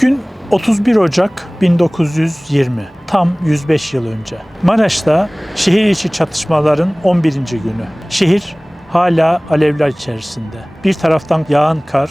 Bugün 31 Ocak 1920, tam 105 yıl önce. Maraş'ta şehir içi çatışmaların 11. günü. Şehir hala alevler içerisinde. Bir taraftan yağan kar,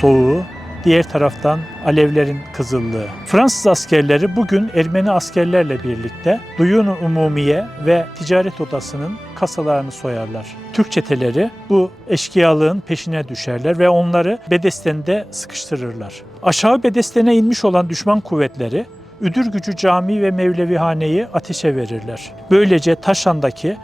soğuğu, diğer taraftan alevlerin kızıllığı. Fransız askerleri bugün Ermeni askerlerle birlikte Duyun Umumiye ve Ticaret Odası'nın kasalarını soyarlar. Türk çeteleri bu eşkıyalığın peşine düşerler ve onları Bedesten'de sıkıştırırlar. Aşağı Bedesten'e inmiş olan düşman kuvvetleri Üdürgücü Camii ve Mevlevihane'yi ateşe verirler. Böylece Taşan'daki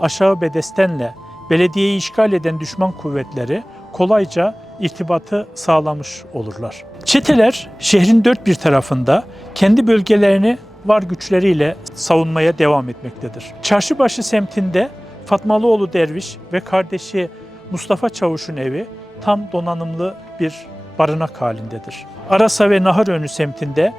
aşağı Bedesten'le belediyeyi işgal eden düşman kuvvetleri kolayca irtibatı sağlamış olurlar. Çeteler şehrin dört bir tarafında kendi bölgelerini var güçleriyle savunmaya devam etmektedir. Çarşıbaşı semtinde Fatmalıoğlu Derviş ve kardeşi Mustafa Çavuş'un evi tam donanımlı bir barınak halindedir. Arasa ve Naharönü semtinde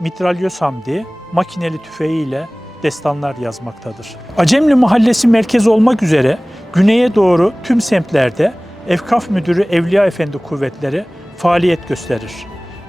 Mitralyöz Hamdi makineli tüfeğiyle destanlar yazmaktadır. Acemli Mahallesi merkez olmak üzere güneye doğru tüm semtlerde Efkaf Müdürü Evliya Efendi kuvvetleri faaliyet gösterir.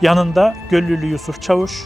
Yanında Göllülü Yusuf Çavuş,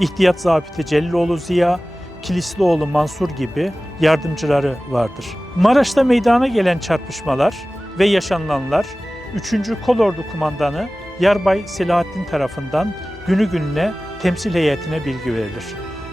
İhtiyat Zabiti Celiloğlu Ziya, Kilislioğlu Mansur gibi yardımcıları vardır. Maraş'ta meydana gelen çarpışmalar ve yaşanılanlar 3. Kolordu Kumandanı Yarbay Selahattin tarafından günü gününe temsil heyetine bilgi verilir.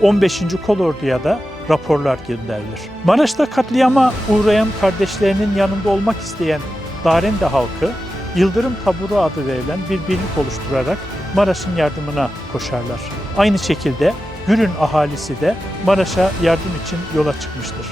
15. Kolordu'ya da raporlar gönderilir. Maraş'ta katliama uğrayan kardeşlerinin yanında olmak isteyen Darende halkı Yıldırım Taburu adı verilen bir birlik oluşturarak Maraş'ın yardımına koşarlar. Aynı şekilde Gürün ahalisi de Maraş'a yardım için yola çıkmıştır.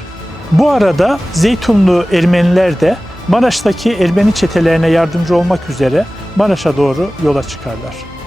Bu arada Zeytunlu Ermeniler de Maraş'taki Ermeni çetelerine yardımcı olmak üzere Maraş'a doğru yola çıkarlar.